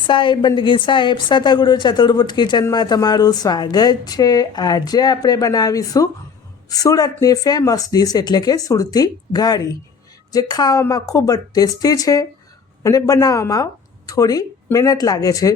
સાહેબ, બંદગી સાહેબ સતગુરુ ચતુર્ભુજ કિચનમાં તમારું સ્વાગત છે. આજે આપણે બનાવીશું સુરતની ફેમસ ડીશ એટલે કે સુરતી ગાળી, જે ખાવામાં ખૂબ જ ટેસ્ટી છે અને બનાવવામાં થોડી મહેનત લાગે છે.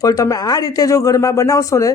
પણ તમે આ રીતે જો ઘરમાં બનાવશો ને,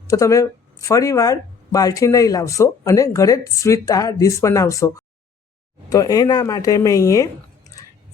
તો તમે ફરીવાર બહારથી નહીં લાવશો અને ઘરે જ સ્વીટ આ ડીશ બનાવશો. તો એના માટે મેં અહીંયા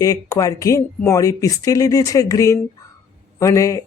એક વાડકી મોડી પિસ્તી લીધી છે ગ્રીન અને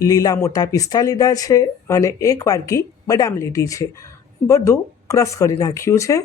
લીલા મોટા પિસ્તા લીધા છે અને એક વાડકી બદામ લીધી છે. બધું ક્રશ કરી નાખ્યું છે.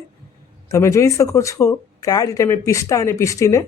તમે જોઈ શકો છો કે આ રીતે મેં પિસ્તા અને પિસ્તીને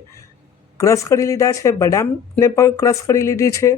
ક્રશ કરી લીધા છે. બદામને પણ ક્રશ કરી લીધી છે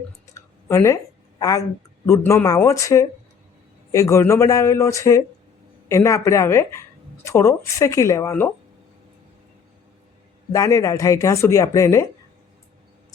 અને આ દૂધનો માવો છે, એ ઘરનો બનાવેલો છે. એને આપણે હવે થોડો શેકી લેવાનો. દાનેદાર થાય ત્યાં સુધી આપણે એને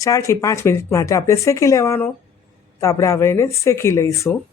ચારથી પાંચ મિનિટ માટે આપણે શેકી લેવાનો. તો આપણે હવે એને શેકી લઈશું.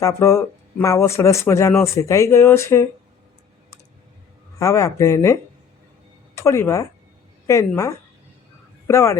તો આપણો માવો સરસ મજાનો શેકાઈ ગયો છે. હવે આપણે એને થોડી વાર પેનમાં રવા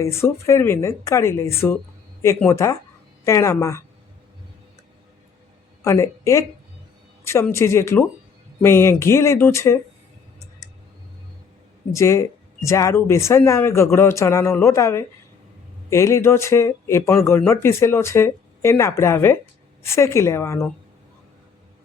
ફેરવીને કાઢી લઈશું. એક મોટા પેણામાં અને એક ચમચી જેટલું મેં અહીંયા ઘી લીધું છે. જે જાડું બેસન આવે, ગગડો ચણાનો લોટ આવે, એ લીધો છે. એ પણ ઘરનો જ પીસેલો છે. એને આપણે હવે શેકી લેવાનો.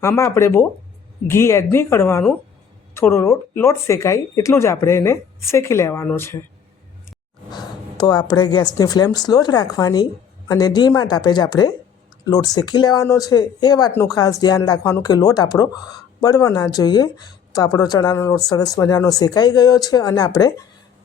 આમાં આપણે બહુ ઘી એડ નહીં કરવાનું. થોડો લોટ લોટ શેકાય એટલું જ આપણે એને શેકી લેવાનો છે. તો આપણે ગેસની ફ્લેમ સ્લો જ રાખવાની અને ધીમા તાપે જ આપણે લોટ શેકી લેવાનો છે. એ વાતનું ખાસ ધ્યાન રાખવાનું કે લોટ આપણો બળવો ના જોઈએ. તો આપણો ચણાનો લોટ સરસ મજાનો શેકાઈ ગયો છે અને આપણે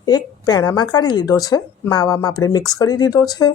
એક પેણામાં કાઢી લીધો છે. માવામાં આપણે મિક્સ કરી દીધો છે.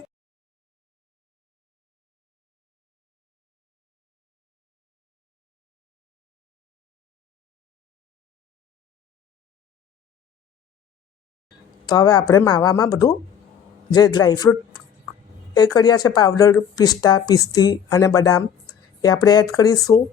તો હવે આપણે માવામાં બધું જે ડ્રાયફ્રૂટ એ કર્યા છે પાવડર, પિસ્તા, પિસ્તી અને બદામ. એ આપણે એડ કરીશું.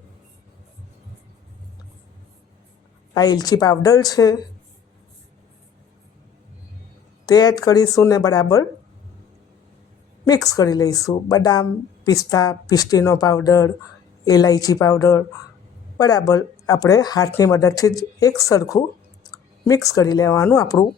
આ ઇલચી પાવડર છે. તે એડ કરીશું ને બરાબર મિક્સ કરી લઈશું. બદામ, પિસ્તા, પિસ્તીનો પાવડર ઇલાયચી પાવડર, બરાબર આપણે હાથની મદદથી જ એક સરખું મિક્સ કરી લેવાનું. આપણું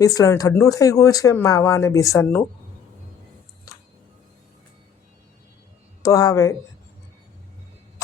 મિશ્રણ ઠંડુ થઈ ગયું છે, માવા અને બેસનનું. તો હવે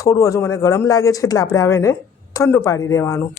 થોડું હજુ મને ગરમ લાગે છે એટલે આપણે હવે એને ઠંડુ પાડી દેવાનું.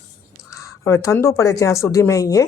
હવે ઠંડુ પડે ત્યાં સુધી મેં અહીંયા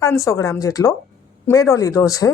પાંચસો ગ્રામ જેટલો મેડો લીધો છે.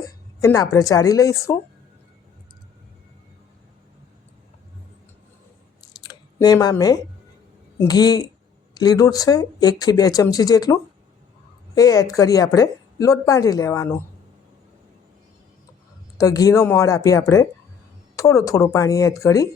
એને આપણે ચાળી લઈશું. ને એમાં મેં ઘી લીધું છે, એકથી બે ચમચી જેટલું. એ એડ કરી આપણે લોટ બાંધી લેવાનો. તો ઘીનો મોડ આપી આપણે થોડું થોડું પાણી એડ કરી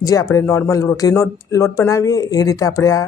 જે આપણે નોર્મલ રોટલીનો લોટ બનાવીએ, એ રીતે આપણે આ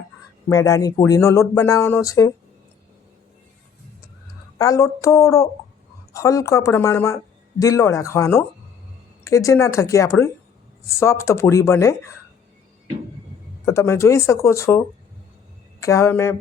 મેદાની પૂરીનો લોટ બનાવવાનો છે. આ લોટ થોડો હલકા પ્રમાણમાં ઢીલો રાખવાનો કે જેના થકી આપણી સોફ્ટ પૂરી બને. તો તમે જોઈ શકો છો કે હવે મેં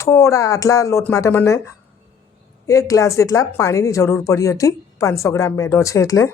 થોડા આટલા લોટ માટે મને એક ગ્લાસ જેટલા પાણીની જરૂર પડી હતી. પાંચસો ગ્રામ મેદો છે એટલે.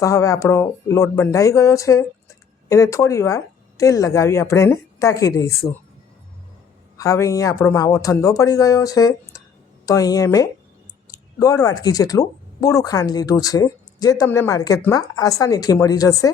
તો હવે આપણો લોટ બંધાઈ ગયો છે. એને થોડી વાર તેલ લગાવી આપણે એને ઢાંકી દઈશું. હવે અહીંયા આપણો માવો ઠંડો પડી ગયો છે. તો અહીંયા મેં દોઢ વાટકી જેટલું બુરું ખાંડ લીધું છે, જે તમને માર્કેટમાં આસાનીથી મળી જશે.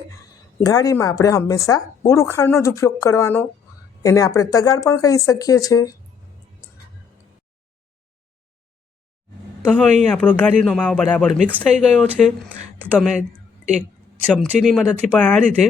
ગાડીમાં આપણે હંમેશા બુરું ખાંડનો જ ઉપયોગ કરવાનો. એને આપણે તગાડ પણ કહી શકીએ છીએ. તો હવે અહીં આપણો ગાડીનો માવો બરાબર મિક્સ થઈ ગયો છે. તો તમે એક ચમચીની મદદથી પણ આ રીતે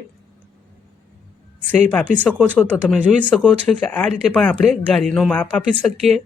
શેપ આપી શકો છો. તો તમે જોઈ શકો છો કે આ રીતે પણ આપણે ગાડીનો માપ આપી શકીએ.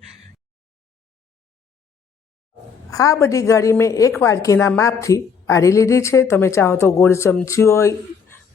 આ બધી ગાડી મેં એક વાડકીના માપથી પાડી લીધી છે. તમે ચાહો તો ગોળ ચમચી હોય,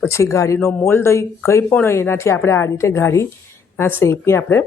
પછી ગાડીનો મોલ્ડ હોય, કંઈ પણ હોય, એનાથી આપણે આ રીતે ગાડીના શેપની આપણે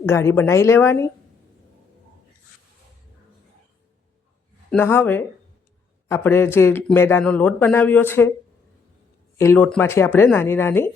ગાડી બનાવી લેવાની. ને હવે આપણે જે મેદાનો લોટ બનાવ્યો છે, એ લોટમાંથી આપણે નાની નાની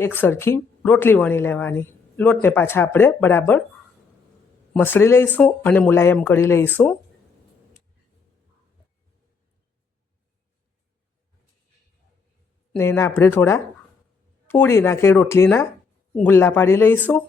એક સરખી રોટલી વણી લેવાની. લોટને પાછા આપણે બરાબર મસળી લઈશું અને મુલાયમ કરી લઈશું. ને એના આપણે થોડા પૂરીના કે રોટલીના ગુલ્લા પાડી લઈશું.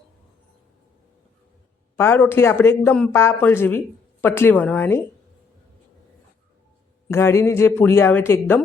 પા રોટલી આપણે એકદમ પાપડ જેવી પતલી વણવાની. ગાડીની જે પૂરી આવે તે એકદમ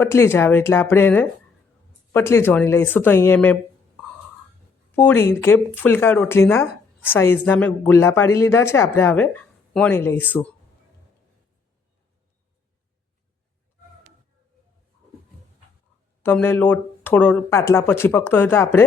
પતલી જ આવે એટલે આપણે એને પતલી જ વણી લઈશું. તો અહીંયા મેં પૂરી કે ફુલકા રોટલીના સાઈઝના મેં ગુલ્લા પાડી લીધા છે. આપણે હવે વણી લઈશું. તમને લોટ થોડો પાતળા પછી પકતો હોય તો આપણે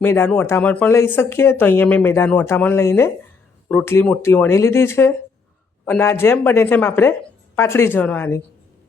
મેદાનું અટામણ પણ લઈ શકીએ. તો અહીંયા મેં મેદાનું અટામણ લઈને રોટલી મોટી વણી લીધી છે. અને આ જેમ બને તેમ આપણે પાતળી જણવાની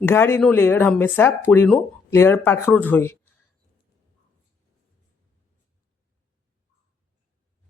ગાડીનું લેયર હંમેશા પૂરીનું લેયર પાતળું જ હોય.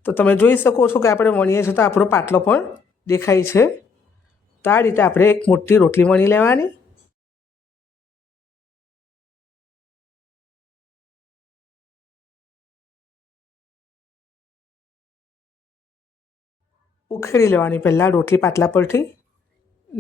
તો તમે જોઈ શકો છો કે આપણે વણીએ છીએ તો આપણો પાટલો પણ દેખાય છે. તો આ રીતે આપણે એક મોટી રોટલી વણી લેવાની. ઉખેડી લેવાની પહેલાં રોટલી પાટલા પરથી.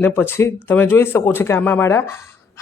ને પછી તમે જોઈ શકો છો કે આમાં મારા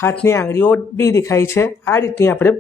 હાથની આંગળીઓ બી દેખાય છે. આ રીતની આપણે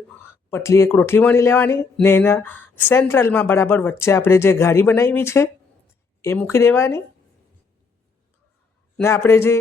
પતલી એક રોટલી વણી લેવાની ને એના સેન્ટ્રલમાં બરાબર વચ્ચે આપણે જે ગાડી બનાવી છે એ મૂકી દેવાની. ને આપણે જે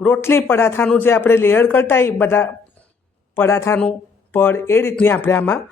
રોટલી પરાઠાનું જે આપણે લેયર કરતા એ બધા પરાઠાનું પડ એ રીતની આપણે આમાં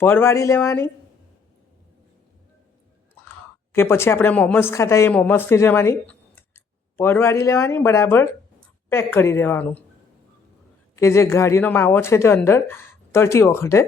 પડ વાળી લેવાની. કે પછી આપણે મોમસ ખાતા એ મોમસની જેમાંની પડ વાળી લેવાની, બરાબર પેક કરી દેવાનું. કે જે ગાડીનો માવો છે તે અંદર તળતી વખતે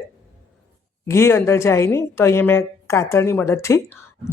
ઘી અંદર જાય નહીં તો અહીંયા મેં કાતરની મદદથી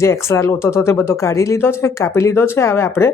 જે એક્સ્ટ્રા લોતો હતો તે બધો કાઢી લીધો છે, કાપી લીધો છે. હવે આપણે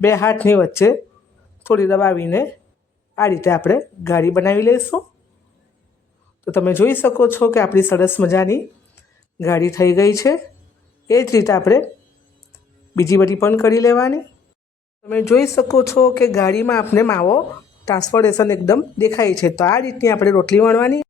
બે હાથની વચ્ચે થોડી દબાવીને આ રીતે આપણે ગાડી બનાવી લઈશું. તો તમે જોઈ શકો છો કે આપણી સરસ મજાની ગાડી થઈ ગઈ છે. એ જ રીતે આપણે બીજી બધી પણ કરી લેવાની. તમે જોઈ શકો છો કે ગાડીમાં આપણે માવો ટ્રાન્સફોર્ટેશન એકદમ દેખાય છે. તો આ રીતની આપણે રોટલી વણવાની.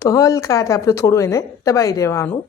તો હલકા હાથે આપણે થોડું એને દબાવી દેવાનું.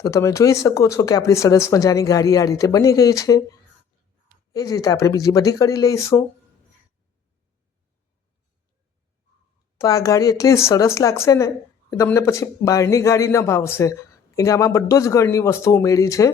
તો તમે જોઈ શકો છો કે આપણી સરસ મજાની ગાડી આ રીતે બની ગઈ છે. એ જ રીતે આપણે બીજી બધી કરી લઈશું. તો આ ગાડી એટલી સરસ લાગશે ને કે તમને પછી બહારની ગાડી ન ભાવશે. કે આમાં બધું જ ઘરની વસ્તુ ઉમેરી છે.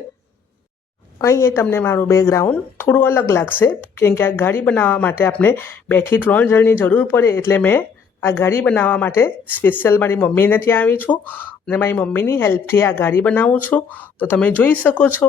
અહીં તમને મારું બેકગ્રાઉન્ડ થોડું અલગ લાગશે, કેમ કે આ ગાડી બનાવવા માટે આપણે બેથી ત્રણ જણની જરૂર પડે એટલે મેં આ ગાડી બનાવવા માટે સ્પેશિયલ મારી મમ્મીને ત્યાં આવી છું અને મારી મમ્મીની હેલ્પથી આ ગાડી બનાવું છું. તો તમે જોઈ શકો છો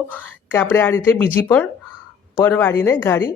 કે આપણે આ રીતે બીજી પણ પર વાળીને ગાડી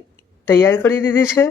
તૈયાર કરી દીધી છે.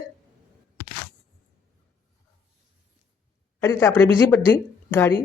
આ રીતે આપણે બીજી બધી ગાડી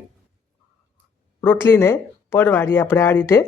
રોટલીને પડવાળી આપણે આ રીતે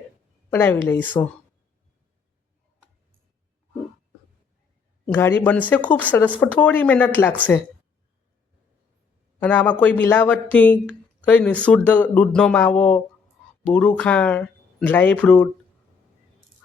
બનાવી લઈશું. ગાડી બનશે ખૂબ સરસ, પણ થોડી મહેનત લાગશે. અને આમાં કોઈ મિલાવટની કંઈ નહીં. શુદ્ધ દૂધનો માવો, બુરું ખાંડ ડ્રાય ફ્રૂટ.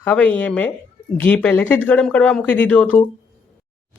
હવે અહીંયા મેં ઘી પહેલેથી જ ગરમ કરવા મૂકી દીધું હતું.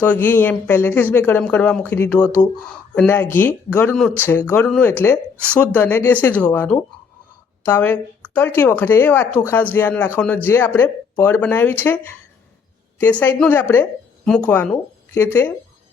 તો ઘી એમ પહેલેથી જ મેં ગરમ કરવા મૂકી દીધું હતું. અને આ ઘી ગળનું જ છે. ગળનું એટલે શુદ્ધ અને દેશી જ હોવાનું તો હવે તળતી વખતે એ વાતનું ખાસ ધ્યાન રાખવાનું જે આપણે પડ બનાવી છે, તે સાઈડનું જ આપણે મૂકવાનું કે તે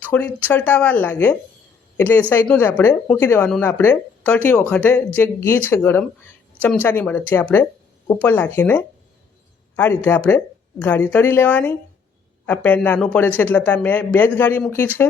થોડી છલટાવાર લાગે. એટલે એ સાઈડનું જ આપણે મૂકી દેવાનું ને આપણે તળતી વખતે જે ઘી છે ગરમ, ચમચાની મદદથી આપણે ઉપર નાખીને આ રીતે આપણે ગાડી તળી લેવાની. આ પેન નાનું પડે છે એટલે ત્યાં મેં બે જ ગાડી મૂકી છે.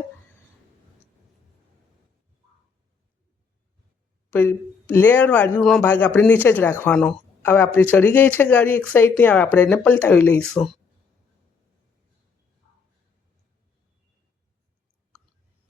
પછી લેયરવાળીનો ભાગ આપણે નીચે જ રાખવાનો. હવે આપણી ચડી ગઈ છે ગાડી એક સાઈડની હવે આપણે એને પલટાવી લઈશું.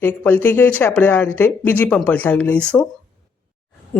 એક પલટી ગઈ છે, આપણે આ રીતે બીજી પણ પલટાવી લઈશું.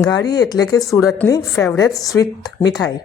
ગાડી એટલે કે સુરતની ફેવરેટ સ્વીટ મીઠાઈ.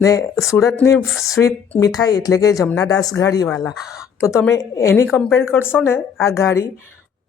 ને સુરતની સ્વીટ મીઠાઈ એટલે કે જમનાદાસ ગાડીવાલા. તો તમે એની કમ્પેર કરશો ને, આ ગાડી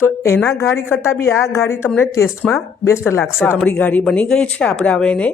તો એના ગાડી કરતાં બી આ ગાડી તમને ટેસ્ટમાં બેસ્ટ લાગશે. તમારી ગાડી બની ગઈ છે આપણે હવે એને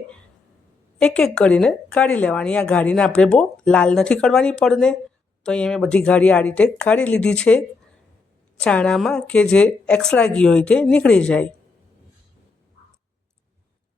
એક એક કરીને કાઢી લેવાની. આ ગાડીને આપણે બહુ લાલ નથી કરવાની પડને. તો અહીં મેં બધી ગાડી આ રીતે કાઢી લીધી છે. ચાણામાં કે જે એક્સ્ટ્રા ઘી હોય તે નીકળી જાય.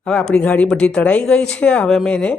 હવે આપણી ગાડી બધી તળાઈ ગઈ છે. હવે મેં એને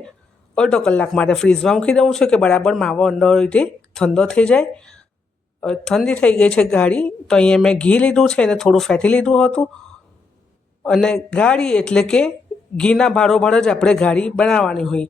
અડધો કલાક માટે ફ્રીઝમાં મૂકી દઉં છું કે બરાબર માવો અંદર હોય તે ઠંડો થઈ જાય. ઠંડી થઈ ગઈ છે ગાડી, તો અહીંયા મેં ઘી લીધું છે અને થોડું ફેટી લીધું હતું. અને ગાળી એટલે કે ઘીના ભારોભાર જ આપણે ગાળી બનાવવાની હોય.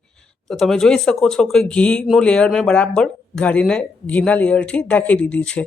તો તમે જોઈ શકો છો કે ઘીનું લેયર મેં બરાબર ગાળીને ઘીના લેયરથી ઢાંકી દીધી છે.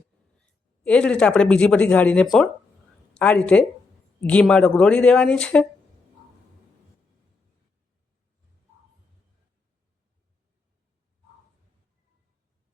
એ જ રીતે આપણે બીજી બધી ગાળીને પણ આ રીતે ઘીમાં રગડોળી દેવાની છે.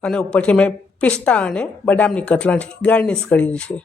અને ઉપરથી મેં પિસ્તા અને બદામની કતરાથી ગાર્નિશ કરી છે.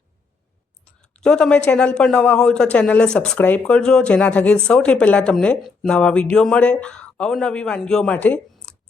જો તમે ચેનલ પર નવા હોય તો ચેનલને સબસ્ક્રાઈબ કરજો, જેના થકી સૌથી પહેલાં તમને નવા વીડિયો મળે. અવનવી વાનગીઓ માટે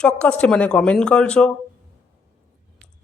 ચોક્કસથી મને કોમેન્ટ કરજો.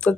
તો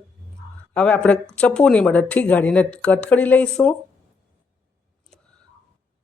હવે આપણે ચપ્પુની મદદથી ગાડીને કટ કરી લઈશું.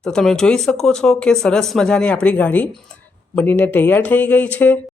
તો તમે જોઈ શકો છો કે સરસ મજાની આપણી ગાડી બનીને તૈયાર થઈ ગઈ છે.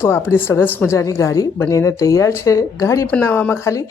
તો આપણી સરસ મજાની ગાડી બનીને તૈયાર છે. ગાડી બનાવવામાં ખાલી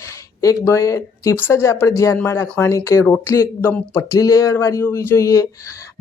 એક બે ટિપ્સ જ આપણે ધ્યાનમાં રાખવાની કે રોટલી એકદમ પતલી લેયરવાળી હોવી જોઈએ.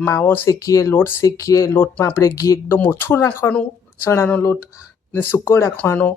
માવો શેકીએ, લોટ શેકીએ, લોટમાં આપણે ઘી એકદમ ઓછું નાખવાનું, ચણાનો લોટ ને સૂકો રાખવાનો.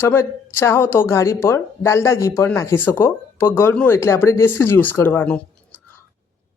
તમે ચાહો તો ગાડી પર ડાલડા ઘી પણ નાખી શકો, પણ ઘરનું એટલે આપણે દેશી જ યુઝ કરવાનું.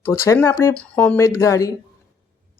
તો છે ને આપણી હોમમેડ ગાડી,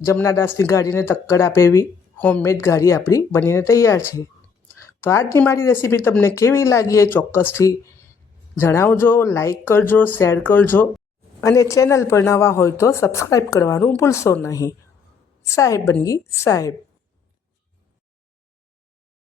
જમનાદાસની ગાડીને ટક્કર આપે એવી હોમમેડ ગાડી આપણી બનીને તૈયાર છે. તો આજની મારી રેસીપી તમને કેવી લાગી એ ચોક્કસથી જણાવજો લાઈક કરજો શેર કરજો અને ચેનલ પર નવા હોય તો સબસ્ક્રાઈબ કરવાનું ભૂલશો નહીં. સાહેબ બનગી સાહેબ.